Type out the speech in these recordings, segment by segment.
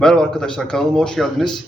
Merhaba arkadaşlar kanalıma hoş geldiniz.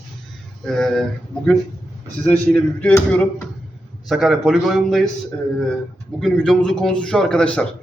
Ee, bugün sizler için yine bir video yapıyorum. Sakarya Poligon'undayız. Ee, bugün videomuzun konusu şu arkadaşlar.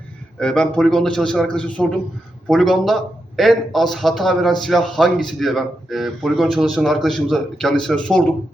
Ee, ben Poligon'da çalışan arkadaşa sordum. Poligon'da en az hata veren silah hangisi diye ben e, Poligon çalışan arkadaşımıza kendisine sordum.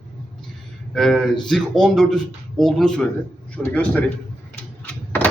Ee, Zig 14'ü olduğunu söyledi. Şöyle göstereyim.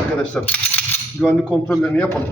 Arkadaşlar güvenlik kontrollerini yapalım.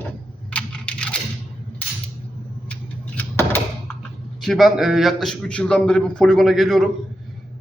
Ki ben e, yaklaşık 3 yıldan beri bu poligona geliyorum.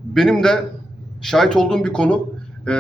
Benim de şahit olduğum bir konu. e,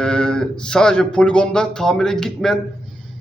sadece poligonda tamire gitmeyen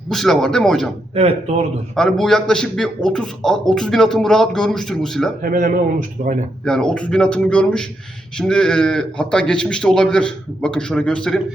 bu silah var değil mi hocam? Evet doğrudur. Hani bu yaklaşık bir 30 30 bin atımı rahat görmüştür bu silah. Hemen hemen olmuştur aynen. Yani 30 bin atımı görmüş. Şimdi e, hatta geçmişte olabilir. Bakın şöyle göstereyim.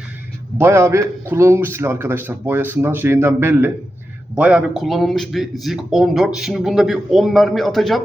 Bayağı bir kullanılmış silah arkadaşlar. Boyasından şeyinden belli. Bayağı bir kullanılmış bir Zig 14. Şimdi bunda bir 10 mermi atacağım.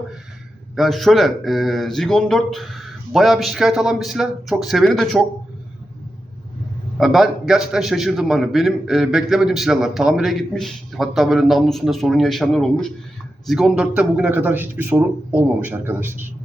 Yani şöyle e, Zig 14 bayağı bir şikayet alan bir silah. Çok seveni de çok. Yani ben gerçekten şaşırdım hani. Benim e, beklemediğim silahlar tamire gitmiş. Hatta böyle namlusunda sorun yaşayanlar olmuş. Zig 14'te bugüne kadar hiçbir sorun olmamış arkadaşlar.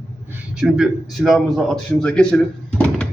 Şimdi bir silahımıza, atışımıza geçelim.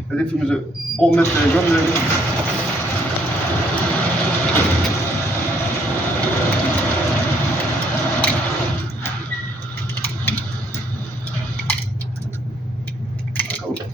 Hedefimizi 10 metreye gönderelim. Bakalım.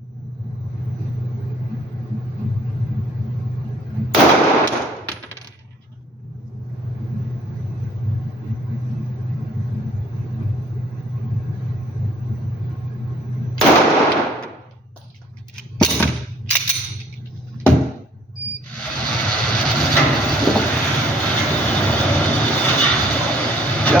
Ya.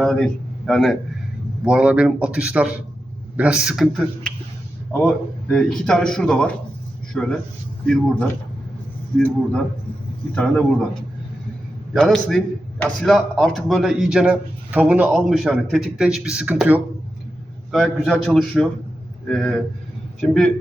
Fena değil. Yani bu aralar benim atışlar biraz sıkıntı. Ama e, iki tane şurada var. Şöyle. Bir burada. Bir burada. Bir tane de burada. Ya nasıl diyeyim? Ya silah artık böyle iyicene tavını almış yani. Tetikte hiçbir sıkıntı yok. Gayet güzel çalışıyor. E, şimdi bir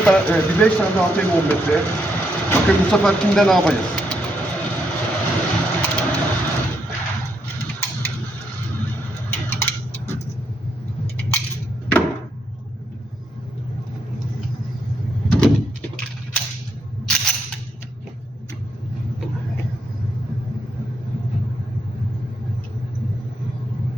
10 tane, e, bir 5 tane daha atayım 10 metreye. Bakın bu sefer kimde ne yapacağız?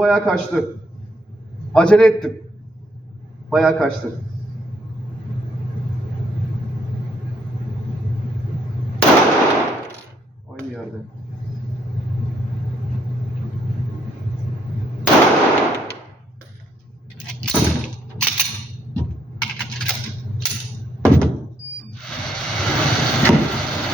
Bayağı kaçtı. Acele ettim. Bayağı kaçtı. Aynı yerde.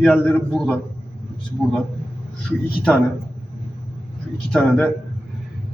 Diğerleri burada. Hepsi burada. Şu iki tane. Şu iki tane de.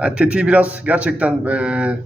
Yani tetiği biraz gerçekten eee,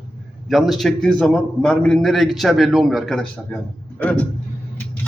yanlış çektiğiniz zaman merminin nereye gideceği belli olmuyor arkadaşlar yani. Evet.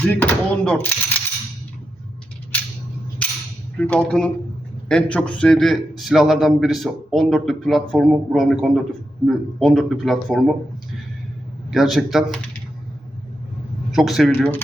Zig 14. Türk halkının en çok sevdiği silahlardan birisi 14'lü platformu, Browning 14'lü 14'lü platformu. Gerçekten çok seviliyor.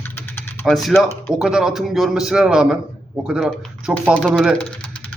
Hani silah o kadar atım görmesine rağmen o kadar çok fazla böyle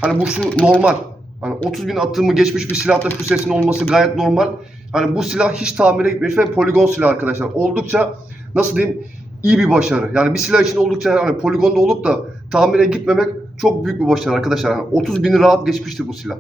hani bu şu normal. Hani 30 bin atımı geçmiş bir silahta şu sesin olması gayet normal. Hani bu silah hiç tamire gitmemiş ve poligon silah arkadaşlar. Oldukça nasıl diyeyim iyi bir başarı. Yani bir silah için oldukça hani poligonda olup da tamire gitmemek çok büyük bir başarı arkadaşlar. Yani 30 bini rahat geçmiştir bu silah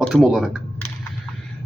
atım olarak.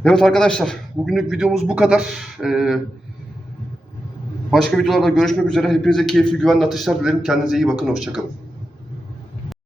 Evet arkadaşlar bugünlük videomuz bu kadar. Ee, Başka videolarda görüşmek üzere. Hepinize keyifli güvenli atışlar dilerim. Kendinize iyi bakın. Hoşçakalın.